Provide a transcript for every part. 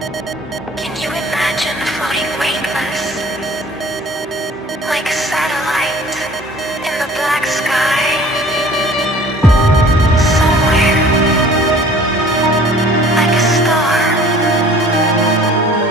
Can you imagine floating weightless? Like a satellite in the black sky? Somewhere. Like a star.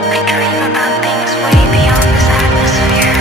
I dream about things way beyond this atmosphere.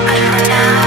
But for now,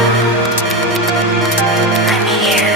I'm here.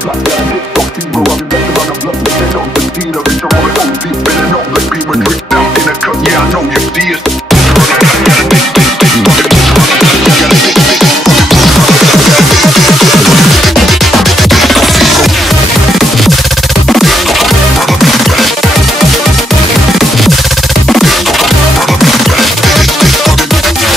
black I'm on a don't the deal of it, I'm on a know you see it.